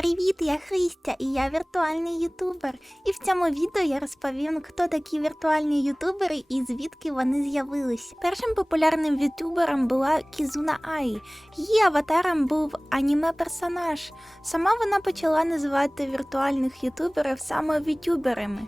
Привіт, я Христя і я віртуальний ютубер. І в цьому відео я розповім, хто такі віртуальні ютубери і звідки вони з'явились. Першим популярним ютубером була Кізуна Ай. Її аватаром був аніме-персонаж. Сама вона почала називати віртуальних ютуберів саме вітюберами.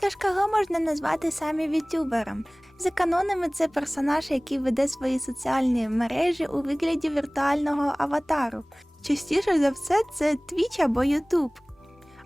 Тож можна назвати саме вітюбером? За канонами це персонаж, який веде свої соціальні мережі у вигляді віртуального аватару. Частіше за все це Twitch або YouTube.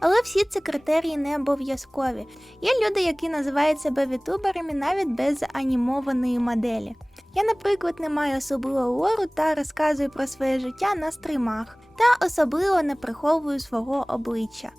Але всі ці критерії не обов'язкові. Є люди, які називають себе вітуберами навіть без анімованої моделі. Я, наприклад, не маю особливого лору та розказую про своє життя на стримах, та особливо не приховую свого обличчя.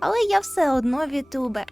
Але я все одно вітубер.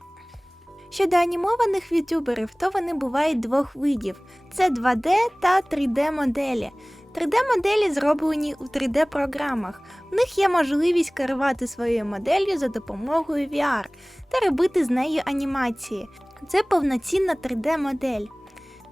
Щодо анімованих вітюберів, то вони бувають двох видів: це 2D та 3D моделі. 3D-моделі зроблені у 3D-програмах. В них є можливість керувати своєю моделлю за допомогою VR та робити з нею анімації. Це повноцінна 3D-модель.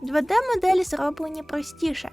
2D-моделі зроблені простіше.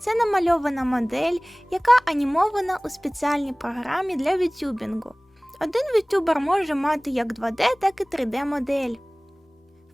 Це намальована модель, яка анімована у спеціальній програмі для вітюбінгу. Один вітюбер може мати як 2D, так і 3D-модель.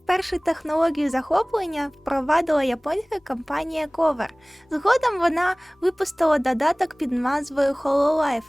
Першу технологію захоплення впровадила японська компанія Cover. Згодом вона випустила додаток під назвою HoloLive.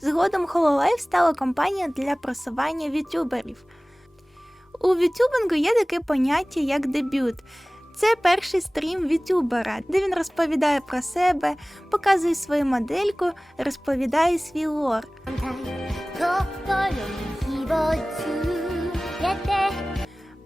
Згодом HoloLive стала компанією для просування вітюберів. У вітюбингу є таке поняття як дебют. Це перший стрім вітюбера, де він розповідає про себе, показує свою модельку, розповідає свій лор.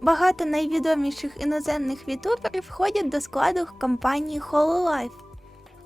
Багато найвідоміших іноземних вітуберів входять до складу компанії HoloLive.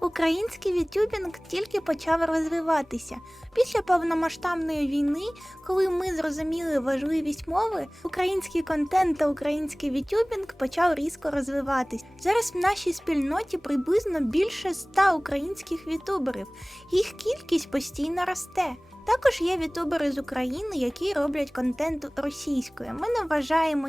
Український вітюбінг тільки почав розвиватися. Після повномасштабної війни, коли ми зрозуміли важливість мови, український контент та український вітюбінг почав різко розвиватись. Зараз в нашій спільноті приблизно більше 100 українських вітуберів. Їх кількість постійно росте. Також є вітубери з України, які роблять контент російською. Ми не вважаємо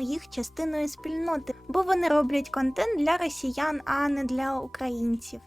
їх частиною спільноти, бо вони роблять контент для росіян, а не для українців.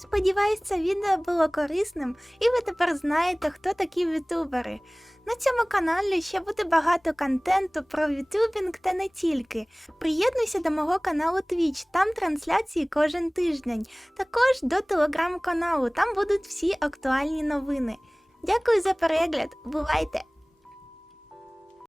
Сподіваюсь, це відео було корисним, і ви тепер знаєте, хто такі вітубери. На цьому каналі ще буде багато контенту про вітубінг та не тільки. Приєднуйся до мого каналу Twitch, там трансляції кожен тиждень. Також до телеграм-каналу, там будуть всі актуальні новини. Дякую за перегляд, бувайте!